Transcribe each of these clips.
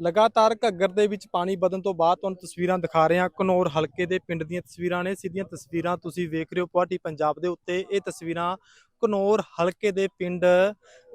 ਲਗਾਤਾਰ ਘੱਗਰ ਦੇ ਵਿੱਚ ਪਾਣੀ ਵਧਣ ਤੋਂ ਬਾਅਦ ਤੁਹਾਨੂੰ ਤਸਵੀਰਾਂ ਦਿਖਾ ਰਹੇ ਹਾਂ। ਘਨੌਰ ਹਲਕੇ ਦੇ ਪਿੰਡ ਦੀਆਂ ਤਸਵੀਰਾਂ ਨੇ। ਸਿੱਧੀਆਂ ਤਸਵੀਰਾਂ ਤੁਸੀਂ ਵੇਖ ਰਹੇ ਹੋ। ਪੁਆਟੀ ਪੰਜਾਬ ਦੇ ਉੱਤੇ ਇਹ ਤਸਵੀਰਾਂ ਘਨੌਰ ਹਲਕੇ ਦੇ ਪਿੰਡ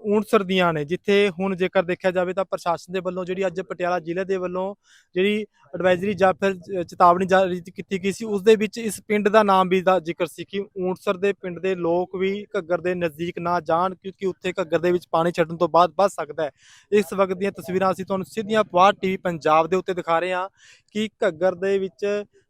ਊਂਟਸਰ ਦੀਆਂ ਨੇ, ਜਿੱਥੇ ਹੁਣ ਜੇਕਰ ਦੇਖਿਆ ਜਾਵੇ ਤਾਂ ਪ੍ਰਸ਼ਾਸਨ ਦੇ ਵੱਲੋਂ ਜਿਹੜੀ ਅੱਜ ਪਟਿਆਲਾ ਜ਼ਿਲ੍ਹੇ ਦੇ ਵੱਲੋਂ ਜਿਹੜੀ ਐਡਵਾਈਜ਼ਰੀ ਜਾਂ ਫਿਰ ਚੇਤਾਵਨੀ ਜਾਰੀ ਕੀਤੀ ਗਈ ਸੀ ਉਸ ਦੇ ਵਿੱਚ ਇਸ ਪਿੰਡ ਦਾ ਨਾਮ ਵੀ ਦਾ ਜ਼ਿਕਰ ਸੀ ਕਿ ਊਂਟਸਰ ਦੇ ਪਿੰਡ ਦੇ ਲੋਕ ਵੀ ਘੱਗਰ ਦੇ ਨਜ਼ਦੀਕ ਨਾ ਜਾਣ ਕਿਉਂਕਿ ਉੱਥੇ ਘੱਗਰ ਦੇ ਵਿੱਚ ਪਾਣੀ ਛੱਡਣ ਤੋਂ ਬਾਅਦ ਵੱਧ ਸਕਦਾ ਹੈ। ਇਸ ਵਕਤ ਦੀਆਂ ਤਸਵੀਰਾਂ ਅਸੀਂ ਤੁਹਾਨੂੰ ਸਿੱਧੀਆਂ ਪੁਆਧ ਟੀਵੀ ਪੰਜਾਬ ਦੇ ਉੱਤੇ ਦਿਖਾ ਰਹੇ ਹਾਂ ਕਿ ਘੱਗਰ ਦੇ ਵਿੱਚ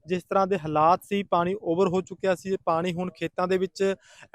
ਜਿਸ ਤਰ੍ਹਾਂ ਦੇ ਹਾਲਾਤ ਸੀ, ਪਾਣੀ ਓਵਰ ਹੋ ਚੁੱਕਿਆ ਸੀ, ਪਾਣੀ ਹੁਣ ਖੇਤਾਂ ਦੇ ਵਿੱਚ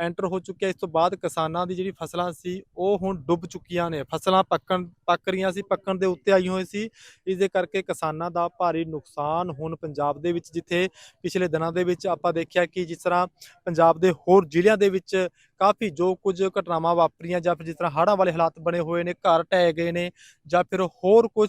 ਐਂਟਰ ਹੋ ਚੁੱਕਿਆ। ਇਸ ਤੋਂ ਬਾਅਦ ਕਿਸਾਨਾਂ ਦੀ ਜਿਹੜੀ ਫਸਲਾਂ ਸੀ, ਉਹ ਹੁਣ ਡੁੱਬ ਚੁੱਕੀਆਂ ਨੇ। ਫਸਲਾਂ ਪੱਕਣ, ਪੱਕ ਰਹੀਆਂ ਸੀ, ਪੱਕਣ ਦੇ ਉੱਤੇ ਆਈ ਹੋਈ ਸੀ। ਇਸ ਦੇ ਕਰਕੇ ਕਿਸਾਨਾਂ ਦਾ ਭਾਰੀ ਨੁਕਸਾਨ ਹੁਣ ਪੰਜਾਬ ਦੇ ਵਿੱਚ, ਜਿੱਥੇ ਪਿਛਲੇ ਦਿਨਾਂ ਦੇ ਵਿੱਚ ਆਪਾਂ ਦੇਖਿਆ ਕਿ ਜਿਸ ਤਰ੍ਹਾਂ ਪੰਜਾਬ ਦੇ ਹੋਰ ਜ਼ਿਲ੍ਹਿਆਂ ਦੇ ਵਿੱਚ ਕਾਫੀ ਜੋ ਕੁਝ ਘਟਨਾਵਾਂ ਵਾਪਰੀਆਂ ਜਾਂ ਫਿਰ ਜਿਸ ਤਰ੍ਹਾਂ ਹੜ੍ਹਾਂ ਵਾਲੇ ਹਾਲਾਤ ਬਣੇ ਹੋਏ ਨੇ, ਘਰ ਢਹਿ ਗਏ ਨੇ ਜਾਂ ਫਿਰ ਹੋਰ ਕੁਝ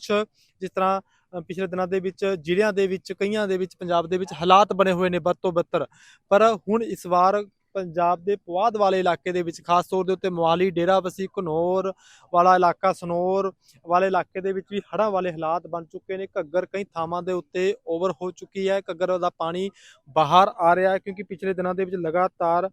ਜਿਸ ਤਰ੍ਹਾਂ ਪਿਛਲੇ ਦਿਨਾਂ ਦੇ ਵਿੱਚ, ਜ਼ਿਲ੍ਹਿਆਂ ਦੇ ਵਿੱਚ, ਕਈਆਂ ਦੇ ਵਿੱਚ, ਪੰਜਾਬ ਦੇ ਵਿੱਚ ਹਾਲਾਤ ਬਣੇ ਹੋਏ ਨੇ ਬਦ ਤੋਂ ਬੱਤਰ ਪਰ ਹੁਣ ਇਸ ਵਾਰ ਪੰਜਾਬ ਦੇ ਪੁਆਧ ਵਾਲੇ ਇਲਾਕੇ ਦੇ ਵਿੱਚ, ਖਾਸ ਤੌਰ ਦੇ ਉੱਤੇ ਮੋਹਾਲੀ ਡੇਰਾਬੱਸੀ ਘਨੌਰ ਵਾਲਾ ਇਲਾਕਾ, ਸਨੌਰ ਵਾਲੇ ਇਲਾਕੇ ਦੇ ਵਿੱਚ ਵੀ ਹੜ੍ਹਾਂ ਵਾਲੇ ਹਾਲਾਤ ਬਣ ਚੁੱਕੇ ਨੇ। ਘੱਗਰ ਕਈ ਥਾਵਾਂ ਦੇ ਉੱਤੇ ਓਵਰ ਹੋ ਚੁੱਕੀ ਹੈ। ਘੱਗਰ ਦਾ ਪਾਣੀ ਬਾਹਰ ਆ ਰਿਹਾ ਹੈ ਕਿਉਂਕਿ ਪਿਛਲੇ ਦਿਨਾਂ ਦੇ ਵਿੱਚ ਲਗਾਤਾਰ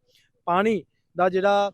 ਪਾਣੀ ਦਾ ਜਿਹੜਾ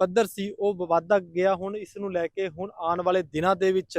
ਪੱਧਰ ਸੀ, ਉਹ ਵੱਧਦਾ ਗਿਆ। ਹੁਣ ਇਸ ਨੂੰ ਲੈ ਕੇ ਹੁਣ ਆਉਣ ਵਾਲੇ ਦਿਨਾਂ ਦੇ ਵਿੱਚ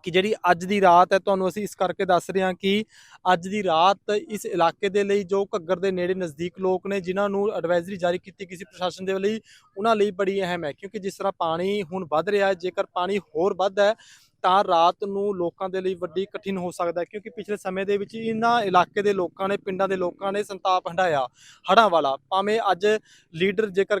ਕਿ ਜਿਹੜੀ ਅੱਜ ਦੀ ਰਾਤ ਹੈ, ਤੁਹਾਨੂੰ ਅਸੀਂ ਇਸ ਕਰਕੇ ਦੱਸ ਰਹੇ ਹਾਂ ਕਿ ਅੱਜ ਦੀ ਰਾਤ ਇਸ ਇਲਾਕੇ ਦੇ ਲਈ ਜੋ ਘੱਗਰ ਦੇ ਨੇੜੇ ਨਜ਼ਦੀਕ ਲੋਕ ਨੇ, ਜਿਨ੍ਹਾਂ ਨੂੰ ਐਡਵਾਈਜ਼ਰੀ ਜਾਰੀ ਕੀਤੀ ਕਿਸੇ ਪ੍ਰਸ਼ਾਸਨ ਦੇ ਲਈ, ਉਹਨਾਂ ਲਈ ਬੜੀ ਅਹਿਮ ਹੈ। ਕਿਉਂਕਿ ਜਿਸ ਤਰ੍ਹਾਂ ਪਾਣੀ ਹੁਣ ਵੱਧ ਰਿਹਾ ਹੈ, ਜੇਕਰ ਪਾਣੀ ਹੋਰ ਵੱਧਦਾ ਹੈ ਤਾਂ ਰਾਤ ਨੂੰ ਲੋਕਾਂ ਦੇ ਲਈ ਵੱਡੀ ਕਠਿਨ ਹੋ ਸਕਦਾ ਕਿਉਂਕਿ ਪਿਛਲੇ ਸਮੇਂ ਦੇ ਵਿੱਚ ਇਹਨਾਂ ਇਲਾਕੇ ਦੇ ਲੋਕਾਂ ਨੇ, ਪਿੰਡਾਂ ਦੇ ਲੋਕਾਂ ਨੇ ਸੰਤਾਪ ਹੰਢਾਇਆ ਹੜ੍ਹਾਂ ਵਾਲਾ। ਭਾਵੇਂ ਅੱਜ ਲੀਡਰ ਜੇਕਰ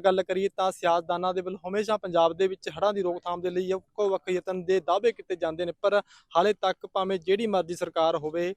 ਗੱਲ ਕਰੀਏ ਤਾਂ ਸਿਆਸਤਦਾਨਾਂ ਦੇ ਵੱਲੋਂ ਹਮੇਸ਼ਾ ਪੰਜਾਬ ਦੇ ਵਿੱਚ ਹੜ੍ਹਾਂ ਦੀ ਰੋਕਥਾਮ ਦੇ ਲਈ ਇੱਕੋ ਵੱਖ ਯਤਨ ਦੇ ਦਾਅਵੇ ਕੀਤੇ ਜਾਂਦੇ ਨੇ, ਪਰ ਹਾਲੇ ਤੱਕ ਭਾਵੇਂ ਜਿਹੜੀ ਮਰਜ਼ੀ ਸਰਕਾਰ ਹੋਵੇ,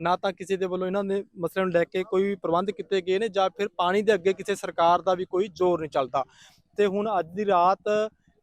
ਨਾ ਤਾਂ ਕਿਸੇ ਦੇ ਵੱਲੋਂ ਇਹਨਾਂ ਦੇ ਮਸਲੇ ਨੂੰ ਲੈ ਕੇ ਕੋਈ ਪ੍ਰਬੰਧ ਕੀਤੇ ਗਏ ਨੇ ਜਾਂ ਫਿਰ ਪਾਣੀ ਦੇ ਅੱਗੇ ਕਿਸੇ ਸਰਕਾਰ ਦਾ ਵੀ ਕੋਈ ਜ਼ੋਰ ਨਹੀਂ ਚੱਲਦਾ। ਤੇ ਹੁਣ ਅੱਜ ਦੀ ਰਾਤ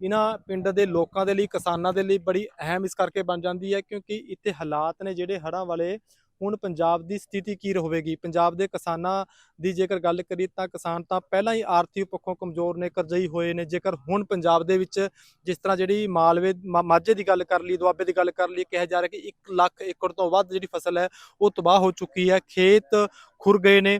ਇਹਨਾਂ ਪਿੰਡ ਦੇ ਲੋਕਾਂ ਦੇ ਲਈ ਕਿਸਾਨਾਂ ਦੇ ਲਈ ਬੜੀ ਅਹਿਮ ਇਸ ਕਰਕੇ ਬਣ ਜਾਂਦੀ ਹੈ ਕਿਉਂਕਿ ਇੱਥੇ ਹਾਲਾਤ ਨੇ ਜਿਹੜੇ ਹੜ੍ਹਾਂ ਵਾਲੇ ਹੁਣ ਪੰਜਾਬ ਦੀ ਸਥਿਤੀ ਕੀ ਹੋਵੇਗੀ ਪੰਜਾਬ ਦੇ ਕਿਸਾਨਾਂ ਦੀ ਜੇਕਰ ਗੱਲ ਕਰੀਏ ਤਾਂ ਕਿਸਾਨ ਤਾਂ ਪਹਿਲਾਂ ਹੀ ਆਰਥਿਕ ਪੱਖੋਂ ਕਮਜ਼ੋਰ ਨੇ, ਕਰਜ਼ਈ ਹੋਏ ਨੇ। ਜੇਕਰ ਹੁਣ ਪੰਜਾਬ ਦੇ ਵਿੱਚ ਜਿਸ ਤਰ੍ਹਾਂ ਜਿਹੜੀ ਮਾਲਵੇ ਮਾਝੇ ਦੀ ਗੱਲ ਕਰ ਲਈ ਦੁਆਬੇ ਦੀ ਗੱਲ ਕਰ ਲਈ ਕਿਹਾ ਜਾ ਰਿਹਾ ਕਿ 1 ਲੱਖ ਏਕੜ ਤੋਂ ਵੱਧ ਜਿਹੜੀ ਫਸਲ ਹੈ, ਉਹ ਤਬਾਹ ਹੋ ਚੁੱਕੀ ਹੈ। ਖੇਤ ਖੁਰ ਗਏ ਨੇ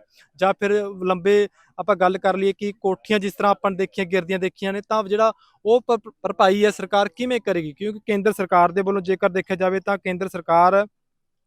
ਜਾਂ ਫਿਰ ਲੰਬੇ ਆਪਾਂ ਗੱਲ ਕਰ ਲਈਏ ਕਿ ਕੋਠੀਆਂ ਜਿਸ ਤਰ੍ਹਾਂ ਆਪਾਂ ਦੇਖੀਆਂ, ਗਿਰਦੀਆਂ ਦੇਖੀਆਂ ਨੇ, ਤਾਂ ਜਿਹੜਾ ਉਹ ਭਰ- ਭਰਪਾਈ ਹੈ ਸਰਕਾਰ ਕਿਵੇਂ ਕਰੇਗੀ? ਕਿਉਂਕਿ ਕੇਂਦਰ ਸਰਕਾਰ ਦੇ ਵੱਲੋਂ ਜੇਕਰ ਦੇਖਿਆ ਜਾਵੇ ਤਾਂ ਕੇਂਦਰ ਸਰਕਾਰ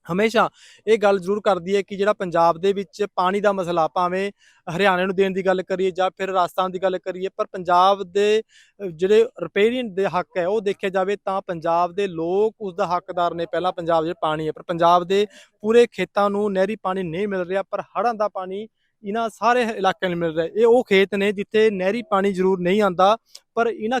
ਹਮੇਸ਼ਾ ਇਹ ਗੱਲ ਜ਼ਰੂਰ ਕਰਦੀ ਹੈ ਕਿ ਜਿਹੜਾ ਪੰਜਾਬ ਦੇ ਵਿੱਚ ਪਾਣੀ ਦਾ ਮਸਲਾ ਭਾਵੇਂ ਹਰਿਆਣੇ ਨੂੰ ਦੇਣ ਦੀ ਗੱਲ ਕਰੀਏ ਜਾਂ ਫਿਰ ਰਾਜਸਥਾਨ ਦੀ ਗੱਲ ਕਰੀਏ, ਪਰ ਪੰਜਾਬ ਦੇ ਜਿਹੜੇ ਰਿਪੇਰੀਅਨ ਦੇ ਹੱਕ ਹੈ, ਉਹ ਦੇਖਿਆ ਜਾਵੇ ਤਾਂ ਪੰਜਾਬ ਦੇ ਲੋਕ ਉਸ ਦਾ ਹੱਕਦਾਰ ਨੇ। ਪਹਿਲਾਂ ਪੰਜਾਬ 'ਚ ਪਾਣੀ ਹੈ, ਪਰ ਪੰਜਾਬ ਦੇ ਪੂਰੇ ਖੇਤਾਂ ਨੂੰ ਨਹਿਰੀ ਪਾਣੀ ਨਹੀਂ ਮਿਲ ਰਿਹਾ, ਪਰ ਹੜ੍ਹਾਂ ਦਾ ਪਾਣੀ ਇਹਨਾਂ ਸਾਰੇ ਇਲਾਕਿਆਂ ਨੂੰ ਮਿਲ ਰਿਹਾ। ਇਹ ਉਹ ਖੇਤ ਨੇ ਜਿੱਥੇ ਨਹਿਰੀ ਪਾਣੀ ਜ਼ਰੂਰ ਨਹੀਂ ਆਂਦਾ ਪਰ ਇਹਨਾਂ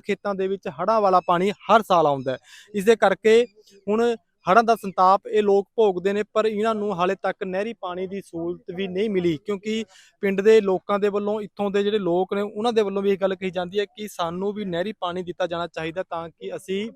ਖੇਤਾਂ ਦੇ ਵਿੱਚ ਹੜ੍ਹਾਂ ਵਾਲਾ ਪਾਣੀ ਹਰ ਸਾਲ ਆਉਂਦਾ ਇਸ ਦੇ ਕਰਕੇ ਹੁਣ ਹੜ੍ਹਾਂ ਦਾ ਸੰਤਾਪ, ਇਹ ਲੋਕ ਭੋਗਦੇ ਨੇ, ਪਰ ਇਹਨਾਂ ਨੂੰ ਹਾਲੇ ਤੱਕ ਨਹਿਰੀ ਪਾਣੀ ਦੀ ਸਹੂਲਤ ਵੀ ਨਹੀਂ ਮਿਲੀ, ਕਿਉਂਕਿ ਪਿੰਡ ਦੇ ਲੋਕਾਂ ਦੇ ਵੱਲੋਂ, ਇੱਥੋਂ ਦੇ ਜਿਹੜੇ ਲੋਕ ਨੇ, ਉਹਨਾਂ ਦੇ ਵੱਲੋਂ ਵੀ ਇਹ ਗੱਲ ਕਹੀ ਜਾਂਦੀ ਹੈ ਕਿ ਸਾਨੂੰ ਵੀ ਨਹਿਰੀ ਪਾਣੀ ਦਿੱਤਾ ਜਾਣਾ ਚਾਹੀਦਾ ਤਾਂ ਕਿ ਅਸੀਂ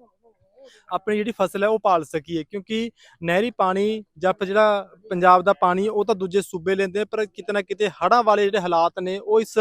ਆਪਣੀ ਜਿਹੜੀ ਫਸਲ ਹੈ ਉਹ ਪਾਲ ਸਕੀਏ, ਕਿਉਂਕਿ ਨਹਿਰੀ ਪਾਣੀ ਜਾਂ ਫਿਰ ਜਿਹੜਾ ਪੰਜਾਬ ਦਾ ਪਾਣੀ ਉਹ ਤਾਂ ਦੂਜੇ ਸੂਬੇ ਲੈਂਦੇ ਪਰ ਕਿਤੇ ਨਾ ਕਿਤੇ ਹੜ੍ਹਾਂ ਵਾਲੇ ਜਿਹੜੇ ਹਾਲਾਤ ਨੇ ਉਹ ਇਸ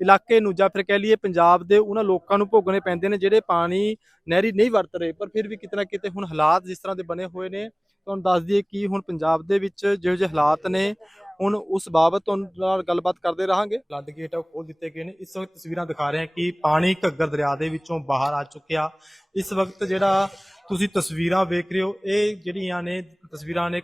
ਇਲਾਕੇ ਨੂੰ ਜਾਂ ਫਿਰ ਕਹਿ ਲਈਏ ਪੰਜਾਬ ਦੇ ਉਹਨਾਂ ਲੋਕਾਂ ਨੂੰ ਭੋਗਣੇ ਪੈਂਦੇ ਨੇ, ਜਿਹੜੇ ਪਾਣੀ ਨਹਿਰੀ ਨਹੀਂ ਵਰਤ ਰਹੇ, ਪਰ ਫਿਰ ਵੀ ਕਿਤੇ ਨਾ ਕਿਤੇ ਹੁਣ ਹਾਲਾਤ ਜਿਸ ਤਰ੍ਹਾਂ ਦੇ ਬਣੇ ਹੋਏ ਨੇ ਤੁਹਾਨੂੰ ਦੱਸ ਦਈਏ ਕਿ ਹੁਣ ਪੰਜਾਬ ਦੇ ਵਿੱਚ ਜਿਹੋ ਜਿਹੇ ਹਾਲਾਤ ਨੇ ਹੁਣ ਉਸ ਬਾਬਤ ਤੁਹਾਨੂੰ ਨਾਲ ਗੱਲਬਾਤ ਕਰਦੇ ਰਹਾਂਗੇ। ਲੱਦ ਗੇਟ ਆ ਖੋਲ ਦਿੱਤੇ ਗਏ ਨੇ। ਇਸ ਵਕਤ ਤਸਵੀਰਾਂ ਦਿਖਾ ਰਹੇ ਹਾਂ ਕਿ ਪਾਣੀ ਘੱਗਰ ਦਰਿਆ ਦੇ ਵਿੱਚੋਂ ਬਾਹਰ ਆ ਚੁੱਕਿਆ। ਇਸ ਵਕਤ ਜਿਹੜਾ ਤੁਸੀਂ ਤਸਵੀਰਾਂ ਵੇਖ ਰਹੇ ਹੋ, ਇਹ ਜਿਹੜੀਆਂ ਨੇ ਤਸਵੀਰਾਂ ਨੇ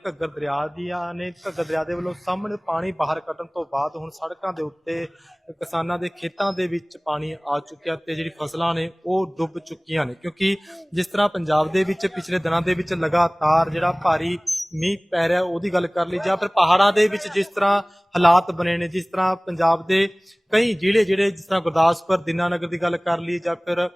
ਘੱਗਰ ਦਰਿਆ ਦੀਆਂ ਨੇ, ਘੱਗਰ ਦਰਿਆ ਦੇ ਵੱਲੋਂ ਸਾਹਮਣੇ ਪਾਣੀ ਬਾਹਰ ਕੱਢਣ ਤੋਂ ਬਾਅਦ ਹੁਣ ਸੜਕਾਂ ਦੇ ਉੱਤੇ ਕਿਸਾਨਾਂ ਦੇ ਖੇਤਾਂ ਦੇ ਵਿੱਚ ਪਾਣੀ ਆ ਚੁੱਕਿਆ ਤੇ ਜਿਹੜੀ ਫਸਲਾਂ ਨੇ, ਉਹ ਡੁੱਬ ਚੁੱਕੀਆਂ ਨੇ। ਕਿਉਂਕਿ ਜਿਸ ਤਰ੍ਹਾਂ ਪੰਜਾਬ ਦੇ ਵਿੱਚ ਪਿਛਲੇ ਦਿਨਾਂ ਦੇ ਵਿੱਚ ਲਗਾਤਾਰ ਜਿਹੜਾ ਭਾਰੀ ਮੀਂਹ ਪੈ ਰਿਹਾ, ਉਹਦੀ ਗੱਲ ਕਰ ਲਈ ਜਾਂ ਫਿਰ ਪਹਾੜਾਂ ਦੇ ਵਿੱਚ ਜਿਸ ਤਰ੍ਹਾਂ ਹਾਲਾਤ ਬਣੇ ਨੇ, ਜਿਸ ਤਰ੍ਹਾਂ ਪੰਜਾਬ ਦੇ ਕਈ ਜ਼ਿਲ੍ਹੇ ਜਿਹੜੇ ਜਿਸ ਤਰ੍ਹਾਂ ਗੁਰਦਾਸਪੁਰ, ਦਿਨਾਨਗਰ ਦੀ ਗੱਲ ਕਰ ਲਈ ਜਾਂ ਫਿਰ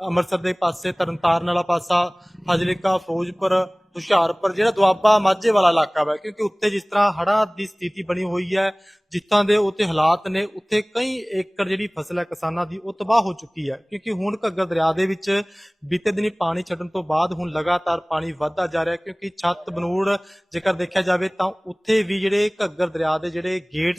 ਅੰਮ੍ਰਿਤਸਰ ਦੇ ਪਾਸੇ, ਤਰਨਤਾਰਨ ਵਾਲਾ ਪਾਸਾ, ਫਾਜ਼ਿਲਕਾ, ਫਿਰੋਜ਼ਪੁਰ ਹੁਸ਼ਿਆਰਪੁਰ, ਜਿਹੜਾ ਦੁਆਬਾ ਮਾਝੇ ਵਾਲਾ ਇਲਾਕਾ ਵਾ, ਕਿਉਂਕਿ ਉੱਥੇ ਜਿਸ ਤਰ੍ਹਾਂ ਹੜ੍ਹਾਂ ਦੀ ਸਥਿਤੀ ਬਣੀ ਹੋਈ ਹੈ ਜਿੱਥਾਂ ਦੇ ਉੱਤੇ ਹਾਲਾਤ ਨੇ, ਉੱਥੇ ਕਈ ਏਕੜ ਜਿਹੜੀ ਫਸਲ ਹੈ ਕਿਸਾਨਾਂ ਦੀ, ਉਹ ਤਬਾਹ ਹੋ ਚੁੱਕੀ ਹੈ। ਕਿਉਂਕਿ ਹੁਣ ਘੱਗਰ ਦਰਿਆ ਦੇ ਵਿੱਚ ਬੀਤੇ ਦਿਨੀ ਪਾਣੀ ਛੱਡਣ ਤੋਂ ਬਾਅਦ ਹੁਣ ਲਗਾਤਾਰ ਪਾਣੀ ਵੱਧਦਾ ਜਾ ਰਿਹਾ ਕਿਉਂਕਿ ਛੱਤ ਬਨੂੜ ਜੇਕਰ ਦੇਖਿਆ ਜਾਵੇ ਤਾਂ ਉੱਥੇ ਵੀ ਜਿਹੜੇ ਘੱਗਰ ਦਰਿਆ ਦੇ ਜਿਹੜੇ ਗੇਟ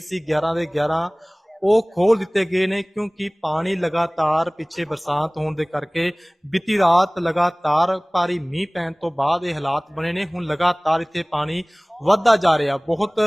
ਸੀ 11 ਦੇ 11 ਉਹ ਖੋਲ ਦਿੱਤੇ ਗਏ ਨੇ ਕਿਉਂਕਿ ਪਾਣੀ ਲਗਾਤਾਰ ਪਿੱਛੇ ਬਰਸਾਤ ਹੋਣ ਦੇ ਕਰਕੇ ਬੀਤੀ ਰਾਤ ਲਗਾਤਾਰ ਭਾਰੀ ਮੀਂਹ ਪੈਣ ਤੋਂ ਬਾਅਦ ਇਹ ਹਾਲਾਤ ਬਣੇ ਨੇ। ਹੁਣ ਲਗਾਤਾਰ ਇੱਥੇ ਪਾਣੀ ਵੱਧਦਾ ਜਾ ਰਿਹਾ। ਬਹੁਤ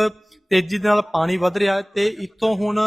ਤੇਜ਼ੀ ਦੇ ਨਾਲ ਪਾਣੀ ਵੱਧ ਰਿਹਾ ਹੈ ਤੇ ਇੱਥੋਂ ਹੁਣ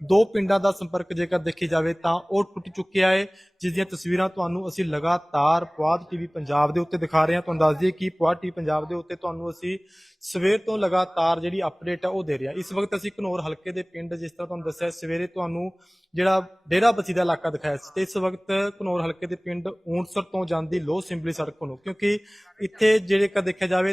ਦੋ ਪਿੰਡਾਂ ਦਾ ਸੰਪਰਕ ਜੇਕਰ ਦੇਖੀ ਜਾਵੇ ਤਾਂ ਉਹ ਟੁੱਟ ਚੁੱਕਿਆ ਹੈ। ਜਿਸ ਦੀਆਂ ਤਸਵੀਰਾਂ ਤੁਹਾਨੂੰ ਅਸੀਂ ਲਗਾਤਾਰ ਪੁਆਧ ਟੀਵੀ ਪੰਜਾਬ ਦੇ ਉੱਤੇ ਦਿਖਾ ਰਹੇ ਹਾਂ। ਤੁਹਾਨੂੰ ਦੱਸ ਦਈਏ ਕਿ ਪੁਆਧ ਟੀਵੀ ਪੰਜਾਬ ਦੇ ਉੱਤੇ ਤੁਹਾਨੂੰ ਅਸੀਂ ਸਵੇਰ ਤੋਂ ਲਗਾਤਾਰ ਜਿਹੜੀ ਅਪਡੇਟ ਹੈ ਉਹ ਦੇ ਰਹੇ ਹਾਂ। ਇਸ ਵਕਤ ਅਸੀਂ ਘਨੌਰ ਹਲਕੇ ਦੇ ਪਿੰਡ ਜਿਸ ਤਰ੍ਹਾਂ ਤੁਹਾਨੂੰ ਦੱਸਿਆ, ਸਵੇਰੇ ਤੁਹਾਨੂੰ ਜਿਹੜਾ ਡੇਰਾ ਬਸੀ ਦਾ ਇਲਾਕਾ ਦਿਖਾਇਆ ਸੀ ਤੇ ਇਸ ਵਕਤ ਘਨੌਰ ਹਲਕੇ ਦੇ ਪਿੰਡ ਊਂਟਸਰ ਤੋਂ ਜਾਂਦੀ ਲੋਹ ਸਿੰਬਲੀ ਸੜਕ ਨੂੰ ਕਿਉਂਕਿ ਇੱਥੇ ਜਿਹੜੇ ਕਾ ਦੇਖਿਆ ਜਾਵੇ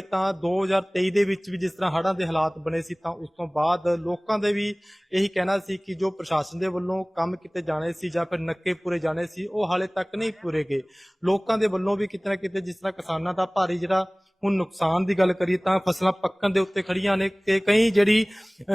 ਤਾਂ 2023 ਦੇ ਵਿੱਚ ਵੀ ਜਿਸ ਤਰ੍ਹਾਂ ਹੜ੍ਹਾਂ ਦੇ ਹਾਲਾਤ ਬਣੇ ਸੀ, ਤਾਂ ਉਸ ਤੋਂ ਬਾਅਦ ਲੋਕਾਂ ਦੇ ਵੀ ਇਹੀ ਕਹਿਣਾ ਸੀ ਕਿ ਜੋ ਪ੍ਰਸ਼ਾਸਨ ਦੇ ਵੱਲੋਂ ਕੰਮ ਕੀਤੇ ਜਾਣੇ ਸੀ ਜਾਂ ਫਿਰ ਨੱਕੇ ਪੂਰੇ ਜਾਣੇ ਸੀ ਉਹ ਹਾਲੇ ਤੱਕ ਨਹੀਂ ਪੂਰੇ ਗਏ। ਲੋਕਾਂ ਦੇ ਵੱਲੋਂ ਵੀ ਕਿਤੇ ਨਾ ਕਿਤੇ ਜਿਸ ਤਰ੍ਹਾਂ ਕਿਸਾਨਾਂ ਦਾ ਭਾਰੀ ਜਿਹੜਾ ਹੁਣ ਨੁਕਸਾਨ ਦੀ ਗੱਲ ਕਰੀਏ ਤਾਂ ਫਸਲਾਂ ਪੱਕਣ ਦੇ ਉੱਤੇ ਖੜੀਆਂ ਨੇ ਤੇ ਕਈ ਜਿਹੜੀ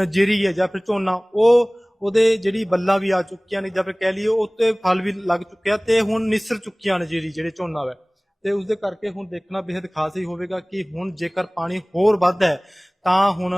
ਜੀਰੀ ਹੈ ਜਾਂ ਫਿਰ ਝੋਨਾ, ਉਹ ਉਹਦੇ ਜਿਹੜੀ ਬੱਲਾਂ ਵੀ ਆ ਚੁੱਕੀਆਂ ਨੇ ਜਾਂ ਫਿਰ ਕਹਿ ਲਈਏ ਉੱਤੇ ਫਲ ਵੀ ਲੱਗ ਚੁੱਕਿਆ ਤੇ ਹੁਣ ਨਿਸਰ ਚੁੱਕੀਆਂ ਨੇ ਜੀਰੀ ਜਿਹੜੇ ਝੋਨਾ ਵਾ। ਤੇ ਉਸ ਦੇ ਕਰਕੇ ਹੁਣ ਦੇਖਣਾ ਬੇहद ਖਾਸ ਹੀ ਹੋਵੇਗਾ ਕਿ ਹੁਣ ਜੇਕਰ ਪਾਣੀ ਹੋਰ ਵੱਧ ਹੈ ਤਾਂ ਹੁਣ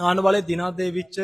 ਆਉਣ ਵਾਲੇ ਦਿਨਾਂ ਦੇ ਵਿੱਚ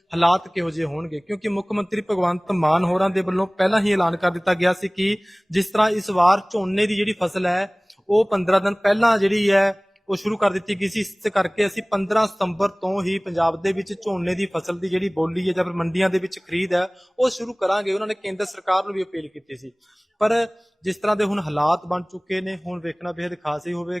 ਹਾਲਾਤ ਕਿਹੋ ਜਿਹੇ ਹੋਣਗੇ? ਕਿਉਂਕਿ ਮੁੱਖ ਮੰਤਰੀ ਭਗਵੰਤ ਮਾਨ ਹੋਰਾਂ ਦੇ ਵੱਲੋਂ ਪਹਿਲਾਂ ਹੀ ਐਲਾਨ ਕਰ ਦਿੱਤਾ ਗਿਆ ਸੀ ਕਿ ਜਿਸ ਤਰ੍ਹਾਂ ਇਸ ਵਾਰ ਝੋਨੇ ਦੀ ਜਿਹੜੀ ਫਸਲ ਹੈ, ਉਹ 15 ਦਿਨ ਪਹਿਲਾਂ ਜਿਹੜੀ ਹੈ ਉਹ ਸ਼ੁਰੂ ਕਰ ਦਿੱਤੀ ਗਈ ਸੀ। ਇਸ ਕਰਕੇ ਅਸੀਂ 15 ਸਤੰਬਰ ਤੋਂ ਹੀ ਪੰਜਾਬ ਦੇ ਵਿੱਚ ਝੋਨੇ ਦੀ ਫਸਲ ਦੀ ਜਿਹੜੀ ਬੋਲੀ ਹੈ ਜਾਂ ਫਿਰ ਮੰਡੀਆਂ ਦੇ ਵਿੱਚ ਖਰੀਦ ਹੈ, ਉਹ ਸ਼ੁਰੂ ਕਰਾਂਗੇ। ਉਹਨਾਂ ਨੇ ਕੇਂਦਰ ਸਰਕਾਰ ਨੂੰ ਵੀ ਅਪੀਲ ਕੀਤੀ ਸੀ। ਪਰ ਜਿਸ ਤਰ੍ਹਾਂ ਦੇ ਹੁਣ ਹਾਲਾਤ ਬਣ ਚੁੱਕੇ ਨੇ, ਹੁਣ ਵੇਖਣਾ ਬੇहद ਖਾਸ ਹੀ ਹੋਵੇ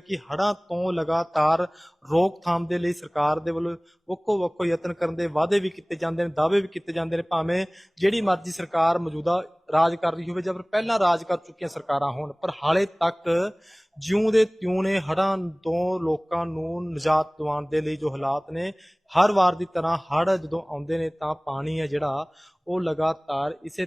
ਕਿ ਹੜ੍ਹਾਂ ਤੋਂ ਲਗਾਤਾਰ ਰੋਕਥਾਮ ਦੇ ਲਈ ਸਰਕਾਰ ਦੇ ਵੱਲੋਂ ਵੱਖੋ ਵੱਖੋ ਯਤਨ ਕਰਨ ਦੇ ਵਾਅਦੇ ਵੀ ਕੀਤੇ ਜਾਂਦੇ ਨੇ, ਦਾਅਵੇ ਵੀ ਕੀਤੇ ਜਾਂਦੇ ਨੇ। ਭਾਵੇਂ ਜਿਹੜੀ ਮਰਜ਼ੀ ਸਰਕਾਰ ਮੌਜੂਦਾ ਰਾਜ ਕਰ ਰਹੀ ਹੋਵੇ ਜਾਂ ਫਿਰ ਪਹਿਲਾਂ ਰਾਜ ਕਰ ਚੁੱਕੀਆਂ ਸਰਕਾਰਾਂ ਹੋਣ, ਪਰ ਹਾਲੇ ਤੱਕ ਜਿਉਂ ਦੇ ਤਿਉਂ ਨੇ ਹੜ੍ਹਾਂ ਤੋਂ ਲੋਕਾਂ ਨੂੰ ਨਿਜਾਤ ਦਿਵਾਉਣ ਦੇ ਲਈ ਜੋ ਹਾਲਾਤ ਨੇ, ਹਰ ਵਾਰ ਦੀ ਤਰ੍ਹਾਂ ਹੜ੍ਹ ਜਦੋਂ ਆਉਂਦੇ ਨੇ ਤਾਂ ਪਾਣੀ ਹੈ ਜਿਹੜਾ, ਉਹ ਲਗਾਤਾਰ ਇਸੇ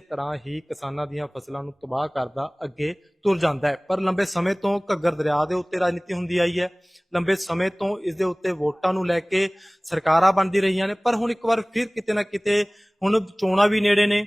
ਤਰ੍ਹਾਂ ਹੀ ਕਿਸਾਨਾਂ ਦੀਆਂ ਫਸਲਾਂ ਨੂੰ ਤਬਾਹ ਕਰਦਾ, ਅੱਗੇ ਤੁਰ ਜਾਂਦਾ ਹੈ। ਪਰ ਲੰਬੇ ਸਮੇਂ ਤੋਂ ਘੱਗਰ ਦਰਿਆ ਦੇ ਉੱਤੇ ਰਾਜਨੀਤੀ ਹੁੰਦੀ ਆਈ ਹੈ। ਲੰਬੇ ਸਮੇਂ ਤੋਂ ਇਸ ਦੇ ਉੱਤੇ ਵੋਟਾਂ ਨੂੰ ਲੈ ਕੇ ਸਰਕਾਰਾਂ ਬਣਦੀ ਰਹੀਆਂ ਨੇ। ਪਰ ਹੁਣ ਇੱਕ ਵਾਰ ਫਿਰ ਕਿਤੇ ਨਾ ਕਿਤੇ ਹੁਣ ਚੋਣਾਂ ਵੀ ਨੇੜੇ ਨੇ।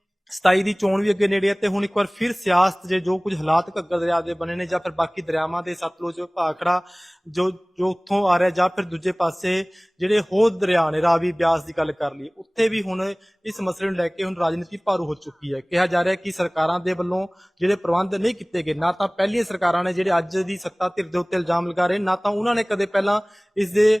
27 ਦੀ ਚੋਣ ਵੀ ਅੱਗੇ ਨੇੜੇ ਹੈ ਤੇ ਹੁਣ ਇੱਕ ਵਾਰ ਫਿਰ ਸਿਆਸਤ ਜੇ ਜੋ ਕੁਝ ਹਾਲਾਤ ਘੱਗਰ ਦਰਿਆ ਦੇ ਬਣੇ ਨੇ ਜਾਂ ਫਿਰ ਬਾਕੀ ਦਰਿਆਵਾਂ ਦੇ ਸਤਲੁਜ ਭਾਖੜਾ ਜੋ ਜੋ ਉੱਥੋਂ ਆ ਰਿਹਾ ਜਾਂ ਫਿਰ ਦੂਜੇ ਪਾਸੇ ਜਿਹੜੇ ਹੋਰ ਦਰਿਆ ਨੇ, ਰਾਵੀ ਬਿਆਸ ਦੀ ਗੱਲ ਕਰ ਲਈ ਉੱਥੇ ਵੀ ਹੁਣ ਇਸ ਮਸਲੇ ਨੂੰ ਲੈ ਕੇ ਹੁਣ ਰਾਜਨੀਤੀ ਭਾਰੂ ਹੋ ਚੁੱਕੀ ਹੈ। ਕਿਹਾ ਜਾ ਰਿਹਾ ਕਿ ਸਰਕਾਰਾਂ ਦੇ ਵੱਲੋਂ ਜਿਹੜੇ ਪ੍ਰਬੰਧ ਨਹੀਂ ਕੀਤੇ ਗਏ, ਨਾ ਤਾਂ ਪਹਿਲੀਆਂ ਸਰਕਾਰਾਂ ਨੇ ਜਿਹੜੇ ਅੱਜ ਦੀ ਸੱਤਾ ਧਿਰ ਦੇ ਉੱਤੇ ਇਲਜ਼ਾਮ ਲਗਾ ਰਹੇ, ਨਾ ਤਾਂ ਉਹਨਾਂ ਨੇ ਕਦੇ ਪਹਿਲਾਂ ਇਸ ਦੇ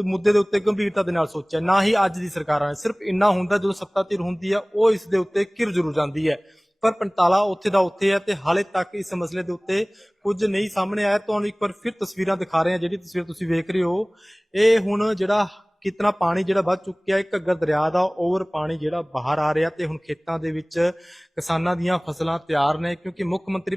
ਮੁੱਦੇ ਦੇ ਉੱਤੇ ਗੰਭੀਰਤਾ ਦੇ ਨਾਲ ਸੋਚਿਆ, ਨਾ ਹੀ ਅੱਜ ਦੀ ਸਰਕਾਰਾਂ ਨੇ। ਸਿਰਫ ਇੰਨਾ ਹੁੰਦਾ ਜਦੋਂ ਸੱਤਾ ਧਿਰ ਹੁੰਦੀ ਹੈ ਉਹ ਇਸ ਦੇ ਉੱਤੇ ਘਿਰ ਜ਼ਰੂਰ ਜਾਂਦੀ ਹੈ। ਪਰ ਪੰਤਾਲਾ ਉੱਥੇ ਦਾ ਉੱਥੇ ਹੈ ਤੇ ਹਾਲੇ ਤੱਕ ਇਸ ਮਸਲੇ ਦੇ ਉੱਤੇ ਕੁਝ ਨਹੀਂ ਸਾਹਮਣੇ ਆਇਆ। ਤੁਹਾਨੂੰ ਇੱਕ ਵਾਰ ਫਿਰ ਤਸਵੀਰਾਂ ਦਿਖਾ ਰਹੇ ਹਾਂ, ਜਿਹੜੀ ਤਸਵੀਰ ਤੁਸੀਂ ਵੇਖ ਰਹੇ ਹੋ। ਇਹ ਹੁਣ ਜਿਹੜਾ ਕਿਤਨਾ ਪਾਣੀ ਜਿਹੜਾ ਵੱਧ ਚੁੱਕਿਆ ਹੈ ਘੱਗਰ ਦਰਿਆ ਦਾ ਓਵਰ ਪਾਣੀ ਜਿਹੜਾ ਬਾਹਰ ਆ ਰਿਹਾ ਤੇ ਹੁਣ ਖੇਤਾਂ ਦੇ ਵਿੱਚ ਕਿਸਾਨਾਂ ਦੀਆਂ ਫਸਲਾਂ ਤਿਆਰ ਨੇ। ਕਿਉਂਕਿ ਮੁੱਖ ਮੰਤਰੀ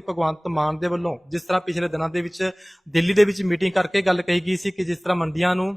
ਭਗਵੰਤ ਮਾਨ ਦੇ ਵੱਲੋਂ ਜਿਸ ਤਰ੍ਹਾਂ ਪਿਛਲੇ ਦਿਨਾਂ ਦੇ ਵਿੱਚ ਦਿੱਲੀ ਦੇ ਵਿੱਚ ਮੀਟਿੰਗ ਕਰਕੇ ਗੱਲ ਕਹੀ ਗਈ ਸੀ ਕਿ ਜਿਸ ਤਰ੍ਹਾਂ ਮੰਡੀਆਂ ਨੂੰ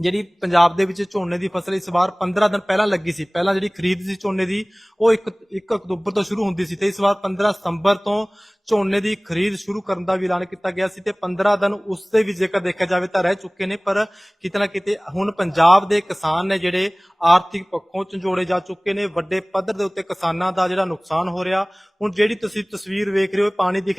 ਜਿਹੜੀ ਪੰਜਾਬ ਦੇ ਵਿੱਚ ਝੋਨੇ ਦੀ ਫਸਲ ਇਸ ਵਾਰ 15 ਦਿਨ ਪਹਿਲਾਂ ਲੱਗੀ ਸੀ। ਪਹਿਲਾਂ ਜਿਹੜੀ ਖਰੀਦ ਸੀ ਝੋਨੇ ਦੀ, ਉਹ 1 1 ਅਕਤੂਬਰ ਤੋਂ ਸ਼ੁਰੂ ਹੁੰਦੀ ਸੀ ਤੇ ਇਸ ਵਾਰ 15 ਸਤੰਬਰ ਤੋਂ ਝੋਨੇ ਦੀ ਖਰੀਦ ਸ਼ੁਰੂ ਕਰਨ ਦਾ ਵੀ ਐਲਾਨ ਕੀਤਾ ਗਿਆ ਸੀ ਤੇ 15 ਦਿਨ ਉਸ ਦੇ ਵੀ ਜੇਕਰ ਦੇਖਿਆ ਜਾਵੇ ਤਾਂ ਰਹਿ ਚੁੱਕੇ ਨੇ, ਪਰ ਕਿਤੇ ਨਾ ਕਿਤੇ ਹੁਣ ਪੰਜਾਬ ਦੇ ਕਿਸਾਨ ਨੇ ਜਿਹੜੇ ਆਰਥਿਕ ਪੱਖੋਂ ਝੰਜੋੜੇ ਜਾ ਚੁੱਕੇ ਨੇ, ਵੱਡੇ ਪੱਧਰ ਦੇ ਉੱਤੇ ਕਿਸਾਨਾਂ ਦਾ ਜਿਹੜਾ ਨੁਕਸਾਨ ਹੋ ਰਿਹਾ। ਹੁਣ ਜਿਹੜੀ ਤੁਸੀਂ ਤਸਵੀਰ ਵੇਖ ਰਹੇ ਹੋ ਪਾਣੀ ਦਿਖ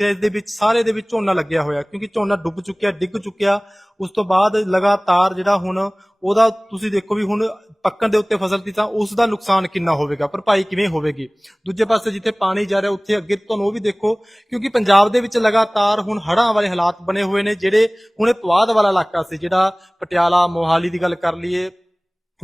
ਰਿਹਾ, ਇਸ ਦੇ ਵਿੱਚ ਸਾਰੇ ਦੇ ਵਿੱਚ ਝੋਨਾ ਲੱਗਿਆ ਹੋਇਆ, ਕਿਉਂਕਿ ਝੋਨਾ ਡੁੱਬ ਚੁੱਕਿਆ, ਡਿੱਗ ਚੁੱਕਿਆ। ਉਸ ਤੋਂ ਬਾਅਦ ਲਗਾਤਾਰ ਜਿਹੜਾ ਹੁਣ ਉਹਦਾ ਤੁਸੀਂ ਦੇਖੋ ਵੀ ਹੁਣ ਪੱਕਣ ਦੇ ਉੱਤੇ ਫਸਲ ਦੀ ਤਾਂ ਉਸ ਦਾ ਨੁਕਸਾਨ ਕਿੰਨਾ ਹੋਵੇਗਾ, ਭਰਪਾਈ ਕਿਵੇਂ ਹੋਵੇਗੀ? ਦੂਜੇ ਪਾਸੇ ਜਿੱਥੇ ਪਾਣੀ ਜਾ ਰਿਹਾ, ਉੱਥੇ ਅੱਗੇ ਤੁਹਾਨੂੰ ਉਹ ਵੀ ਦੇਖੋ, ਕਿਉਂਕਿ ਪੰਜਾਬ ਦੇ ਵਿੱਚ ਲਗਾਤਾਰ ਹੁਣ ਹੜ੍ਹਾਂ ਵਾਲੇ ਹਾਲਾਤ ਬਣੇ ਹੋਏ ਨੇ, ਜਿਹੜੇ ਹੁਣ ਇਹ ਪਵਾਦ ਵਾਲਾ ਇਲਾਕਾ ਸੀ, ਜਿਹੜਾ ਪਟਿਆਲਾ, ਮੋਹਾਲੀ ਦੀ ਗੱਲ ਕਰ ਲਈਏ,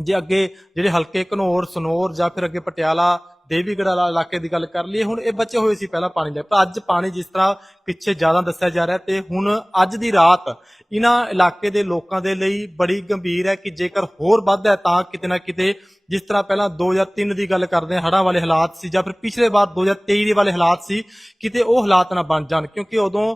ਜੇ ਅੱਗੇ ਜਿਹੜੇ ਹਲਕੇ ਘਨੌਰ, ਸਨੌਰ ਜਾਂ ਫਿਰ ਅੱਗੇ ਪਟਿਆਲਾ ਦੇਵੀਗੜਾ ਇਲਾਕੇ ਦੀ ਗੱਲ ਕਰ ਲਈਏ, ਹੁਣ ਇਹ ਬਚੇ ਹੋਏ ਸੀ ਪਹਿਲਾਂ ਪਾਣੀ ਲੈ ਪਰ ਅੱਜ ਪਾਣੀ ਜਿਸ ਤਰ੍ਹਾਂ ਪਿੱਛੇ ਜ਼ਿਆਦਾ ਦੱਸਿਆ ਜਾ ਰਿਹਾ ਤੇ ਹੁਣ ਅੱਜ ਦੀ ਰਾਤ ਇਹਨਾਂ ਇਲਾਕੇ ਦੇ ਲੋਕਾਂ ਦੇ ਲਈ ਬੜੀ ਗੰਭੀਰ ਹੈ ਕਿ ਜੇਕਰ ਹੋਰ ਵੱਧ ਹੈ ਤਾਂ ਕਿਤੇ ਨਾ ਕਿਤੇ ਜਿਸ ਤਰ੍ਹਾਂ ਪਹਿਲਾਂ 2003 ਦੀ ਗੱਲ ਕਰਦੇ ਹਾਂ, ਹੜ੍ਹਾਂ ਵਾਲੇ ਹਾਲਾਤ ਸੀ ਜਾਂ ਫਿਰ ਪਿਛਲੇ ਵਾਰ 2023 ਦੇ ਵਾਲੇ ਹਾਲਾਤ ਸੀ, ਕਿਤੇ ਉਹ ਹਾਲਾਤ ਨਾ ਬਣ ਜਾਣ, ਕਿਉਂਕਿ ਉਦੋਂ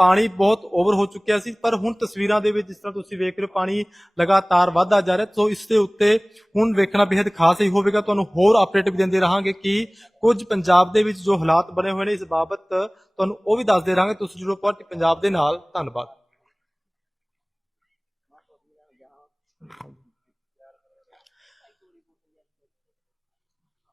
ਪਾਣੀ ਬਹੁਤ ਓਵਰ ਹੋ ਚੁੱਕਿਆ ਸੀ, ਪਰ ਹੁਣ ਤਸਵੀਰਾਂ ਦੇ ਵਿੱਚ ਜਿਸ ਤਰ੍ਹਾਂ ਤੁਸੀਂ ਵੇਖ ਰਹੇ ਹੋ, ਪਾਣੀ ਲਗਾਤਾਰ ਵਧਦਾ ਜਾ ਰਿਹਾ, ਸੋ ਇਸ ਦੇ ਉੱਤੇ ਹੁਣ ਵੇਖਣਾ ਬੇहद ਖਾਸ ਹੀ ਹੋਵੇਗਾ, ਤੁਹਾਨੂੰ ਹੋਰ ਅਪਡੇਟ ਵੀ ਦਿੰਦੇ ਰਹਾਂਗੇ ਕਿ ਕੁਝ ਪੰਜਾਬ ਦੇ ਵਿੱਚ ਜੋ ਹਾਲਾਤ ਬਣੇ ਹੋਏ ਨੇ, ਇਸ ਬਾਬਤ ਤੁਹਾਨੂੰ ਉਹ ਵੀ ਦੱਸਦੇ ਰਹਾਂਗੇ, ਤੁਸੀਂ ਜੁੜੋ ਪਾਰਟੀ ਪੰਜਾਬ ਦੇ ਨਾਲ, ਧੰਨਵਾਦ।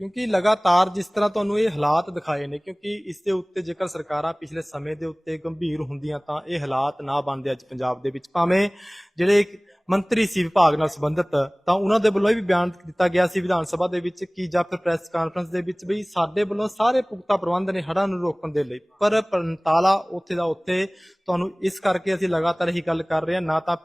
ਕਿਉਂਕਿ ਲਗਾਤਾਰ ਜਿਸ ਤਰ੍ਹਾਂ ਤੁਹਾਨੂੰ ਇਹ ਹਾਲਾਤ ਦਿਖਾਏ ਨੇ, ਕਿਉਂਕਿ ਇਸ ਦੇ ਉੱਤੇ ਜੇਕਰ ਸਰਕਾਰਾਂ ਪਿਛਲੇ ਸਮੇਂ ਦੇ ਉੱਤੇ ਗੰਭੀਰ ਹੁੰਦੀਆਂ ਤਾਂ ਇਹ ਹਾਲਾਤ ਨਾ ਬਣਦੇ ਅੱਜ ਪੰਜਾਬ ਦੇ ਵਿੱਚ। ਭਾਵੇਂ ਜਿਹੜੇ ਮੰਤਰੀ ਸੀ ਵਿਭਾਗ ਨਾਲ ਸੰਬੰਧਿਤ, ਤਾਂ ਉਹਨਾਂ ਦੇ ਵੱਲੋਂ ਇਹ ਵੀ ਬਿਆਨ ਦਿੱਤਾ ਗਿਆ ਸੀ ਵਿਧਾਨ ਸਭਾ ਦੇ ਵਿੱਚ ਕਿ ਜਾਂ ਫਿਰ ਪ੍ਰੈਸ ਕਾਨਫਰੰਸ ਦੇ ਵਿੱਚ ਵੀ ਸਾਡੇ ਵੱਲੋਂ ਸਾਰੇ ਪੁਖਤਾ ਪ੍ਰਬੰਧ ਨੇ ਹੜ੍ਹਾਂ ਨੂੰ ਰੋਕਣ ਦੇ ਲਈ। ਪਰ ਪੰਤਾਲਾ ਉੱਥੇ ਦਾ ਉੱਥੇ, ਤੁਹਾਨੂੰ ਇਸ ਕਰਕੇ ਅਸੀਂ ਲਗਾਤਾਰ ਇਹੀ ਗੱਲ ਕਰ ਰਹੇ ਹਾਂ, ਨਾ ਤਾਂ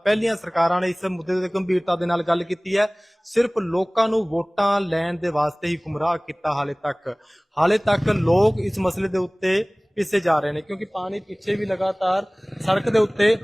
ਪਹਿਲੀਆਂ ਸਰਕਾਰਾਂ ਨੇ ਇਸ ਮੁੱਦੇ ਤੇ ਗੰਭੀਰਤਾ ਦੇ ਨਾਲ ਗੱਲ ਕੀਤੀ ਹੈ, ਸਿਰਫ ਲੋਕਾਂ ਨੂੰ ਵੋਟਾਂ ਲੈਣ ਦੇ ਵਾਸਤੇ ਹੀ ਗੁੰਮਰਾਹ ਕੀਤਾ ਹਾਲੇ ਤੱਕ। ਹਾਲੇ ਤੱਕ ਲੋਕ ਇਸ ਮਸਲੇ ਦੇ ਉੱਤੇ ਪਿੱਛੇ ਜਾ ਰਹੇ ਨੇ, ਕਿਉਂਕਿ ਪਾਣੀ ਪਿੱਛੇ ਵੀ ਲਗਾਤਾਰ ਸੜਕ ਦੇ ਉੱਤੇ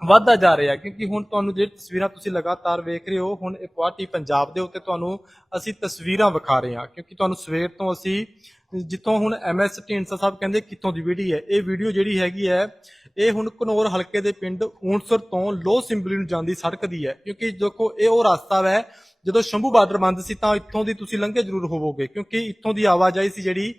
ਵੱਧਦਾ ਜਾ ਰਿਹਾ ਕਿਉਂਕਿ ਹੁਣ ਤੁਹਾਨੂੰ ਜਿਹੜੀ ਤਸਵੀਰਾਂ ਤੁਸੀਂ ਲਗਾਤਾਰ ਵੇਖ ਰਹੇ ਹੋ, ਹੁਣ ਇਹ ਗੁਆਟੀ ਪੰਜਾਬ ਦੇ ਉੱਤੇ ਤੁਹਾਨੂੰ ਅਸੀਂ ਤਸਵੀਰਾਂ ਵਿਖਾ ਰਹੇ ਹਾਂ, ਕਿਉਂਕਿ ਤੁਹਾਨੂੰ ਸਵੇਰ ਤੋਂ ਅਸੀਂ ਜਿੱਥੋਂ ਹੁਣ ਐਮਐਸ ਢੀਂਡਸਾ ਸਾਹਿਬ ਕਹਿੰਦੇ ਕਿੱਥੋਂ ਦੀ ਵੀਡੀਓ ਹੈ, ਇਹ ਵੀਡੀਓ ਜਿਹੜੀ ਹੈਗੀ ਹੈ, ਇਹ ਹੁਣ ਕਨੌਰ ਹਲਕੇ ਦੇ ਪਿੰਡ ਊਂਟਸਰ ਤੋਂ ਲੋਹ ਸਿੰਬਲੀ ਨੂੰ ਜਾਂਦੀ ਸੜਕ ਦੀ ਹੈ, ਕਿਉਂਕਿ ਦੇਖੋ ਇਹ ਉਹ ਰਸਤਾ ਹੈ ਜਦੋਂ ਸ਼ੰਭੂ ਬਾਰਡਰ ਬੰਦ ਸੀ ਤਾਂ ਇੱਥੋਂ ਦੀ ਤੁਸੀਂ ਲੰਘੇ ਜ਼ਰੂਰ ਹੋਵੋਗੇ, ਕਿਉਂਕਿ ਇੱਥੋਂ ਦੀ ਆਵਾਜਾਈ ਸੀ ਜਿਹੜੀ,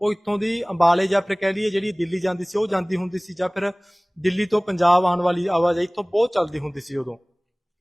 ਉਹ ਇੱਥੋਂ ਦੀ ਅੰਬਾਲੇ ਜਾਂ ਫਿਰ ਕਹਿ ਲਈਏ ਜਿਹੜੀ ਦਿੱਲੀ ਜਾਂਦੀ ਸੀ, ਉਹ ਜਾਂਦੀ ਹੁੰਦੀ ਸੀ, ਜਾਂ ਫਿਰ ਦਿੱਲੀ ਤੋਂ ਪੰਜਾਬ ਆਉਣ ਵਾਲੀ ਆਵਾਜਾਈ ਇੱਥੋਂ ਬਹੁਤ ਚੱਲਦੀ ਹੁੰਦੀ ਸੀ ਉਦੋਂ।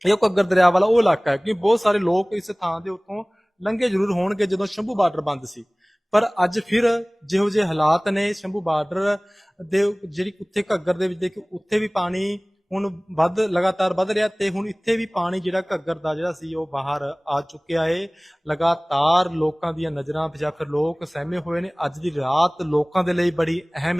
ਇਹ ਘੱਗਰ ਦਰਿਆ ਵਾਲਾ ਉਹ ਇਲਾਕਾ ਹੈ, ਕਿਉਂਕਿ ਬਹੁਤ ਸਾਰੇ ਲੋਕ ਇਸ ਥਾਂ ਦੇ ਉੱਤੋਂ ਲੰਘੇ ਜ਼ਰੂਰ ਹੋਣਗੇ ਜਦੋਂ ਸ਼ੰਭੂ ਬਾਰਡਰ ਬੰਦ ਸੀ। ਪਰ ਅੱਜ ਫਿਰ ਜਿਹੋ ਜਿਹੇ ਹਾਲਾਤ ਨੇ ਸ਼ੰਭੂ ਬਾਰਡਰ ਦੇ, ਜਿਹੜੀ ਉੱਥੇ ਘੱਗਰ ਦੇ ਵਿੱਚ ਦੇਖੋ ਉੱਥੇ ਵੀ ਪਾਣੀ ਹੁਣ ਵੱਧ, ਲਗਾਤਾਰ ਵੱਧ ਰਿਹਾ ਤੇ ਹੁਣ ਇੱਥੇ ਵੀ ਪਾਣੀ ਜਿਹੜਾ ਘੱਗਰ ਦਾ ਜਿਹੜਾ ਸੀ, ਉਹ ਬਾਹਰ ਆ ਚੁੱਕਿਆ ਏ। ਲਗਾਤਾਰ ਲੋਕਾਂ ਦੀਆਂ ਨਜ਼ਰਾਂ ਜਾਂ ਲੋਕ ਸਹਿਮੇ ਹੋਏ ਨੇ। ਅੱਜ ਦੀ ਰਾਤ ਲੋਕਾਂ ਦੇ ਲਈ ਬੜੀ ਅਹਿਮ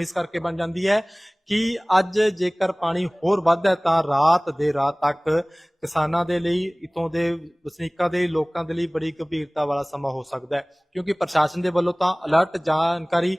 ਇਸ ਕਰਕੇ ਬਣ ਜਾਂਦੀ ਹੈ ਕਿ ਅੱਜ ਜੇਕਰ ਪਾਣੀ ਹੋਰ ਵੱਧਦਾ ਤਾਂ ਰਾਤ ਦੇ ਰਾਤ ਤੱਕ ਕਿਸਾਨਾਂ ਦੇ ਲਈ ਇਤੋਂ ਦੇ ਵਸਨੀਕਾਂ ਦੇ ਲੋਕਾਂ ਦੇ ਲਈ ਬੜੀ ਗੰਭੀਰਤਾ ਵਾਲਾ ਸਮਾਂ ਹੋ ਸਕਦਾ ਹੈ। ਕਿਉਂਕਿ ਪ੍ਰਸ਼ਾਸਨ ਦੇ ਵੱਲੋਂ ਤਾਂ ਅਲਰਟ ਜਾਣਕਾਰੀ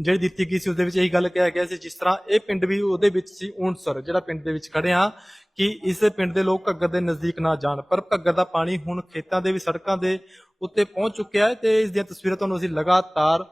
ਜਿਹੜੀ ਦਿੱਤੀ ਗਈ ਸੀ, ਉਸ ਦੇ ਵਿੱਚ ਇਹੀ ਗੱਲ ਕਿਹਾ ਗਿਆ ਸੀ, ਜਿਸ ਤਰ੍ਹਾਂ ਇਹ ਪਿੰਡ ਵੀ ਉਹਦੇ ਵਿੱਚ ਸੀ ਊਂਟਸਰ ਜਿਹੜਾ ਪਿੰਡ ਦੇ ਵਿੱਚ ਖੜੇ ਆ ਕਿ ਇਸ ਪਿੰਡ ਦੇ ਲੋਕ ਘੱਗਰ ਦੇ ਨਜ਼ਦੀਕ ਨਾ ਜਾਣ। ਪਰ ਘੱਗਰ ਦਾ ਪਾਣੀ ਹੁਣ ਖੇਤਾਂ ਦੇ ਵੀ ਸੜਕਾਂ ਦੇ ਉੱਤੇ ਪਹੁੰਚ ਚੁੱਕਿਆ ਹੈ ਤੇ ਇਸ ਦੀਆਂ ਤਸਵੀਰਾਂ ਤੁਹਾਨੂੰ ਅਸੀਂ ਲਗਾਤਾਰ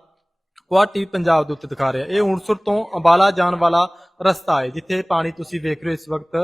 ਗੁਆਟੀ ਪੰਜਾਬ ਦੇ ਉੱਤੇ ਦਿਖਾ ਰਿਹਾ। ਇਹ ਊਂਟਸਰ ਤੋਂ ਅੰਬਾਲਾ ਜਾਣ ਵਾਲਾ ਰਸਤਾ ਹੈ, ਜਿੱਥੇ ਪਾਣੀ ਤੁਸੀਂ ਵੇਖ ਰਹੇ ਹੋ ਇਸ ਵਕਤ।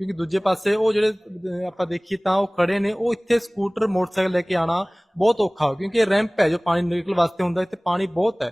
ਕਿਉਂਕਿ ਦੂਜੇ ਪਾਸੇ ਉਹ ਜਿਹੜੇ ਆਪਾਂ ਦੇਖੀਏ ਤਾਂ ਉਹ ਖੜੇ ਨੇ, ਉਹ ਇੱਥੇ ਸਕੂਟਰ, ਮੋਟਰਸਾਈਕਲ ਲੈ ਕੇ ਆਣਾ ਬਹੁਤ ਔਖਾ ਹੋ ਕਿਉਂਕਿ ਇਹ ਰੈਂਪ ਹੈ, ਜੋ ਪਾਣੀ ਨਿਕਲ ਵਾਸਤੇ ਹੁੰਦਾ, ਇੱਥੇ ਪਾਣੀ ਬਹੁਤ ਹੈ।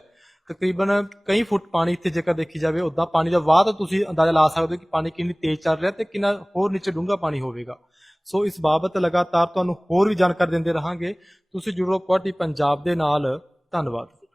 ਤਕਰੀਬਨ ਕਈ ਫੁੱਟ ਪਾਣੀ ਇੱਥੇ ਜੇਕਰ ਦੇਖੀ ਜਾਵੇ ਉਦਾਂ ਪਾਣੀ ਦਾ ਵਾਹ ਤਾਂ ਤੁਸੀਂ ਅੰਦਾਜ਼ਾ ਲਾ ਸਕਦੇ ਹੋ ਕਿ ਪਾਣੀ ਕਿੰਨੀ ਤੇਜ਼ ਚੱਲ ਰਿਹਾ ਤੇ ਕਿੰਨਾ ਹੋਰ ਨੀਚੇ ਡੂੰਘਾ ਪਾਣੀ ਹੋਵੇਗਾ। ਸੋ ਇਸ ਬਾਬਤ ਲਗਾਤਾਰ ਤੁਹਾਨੂੰ ਹੋਰ ਵੀ ਜਾਣਕਾਰੀ ਦਿੰਦੇ ਰਹਾਂਗੇ। ਤੁਸੀਂ ਜੁੜੋ ਕੁਆਟੀ ਪੰਜਾਬ ਦੇ ਨਾਲ। ਧੰਨਵਾਦ।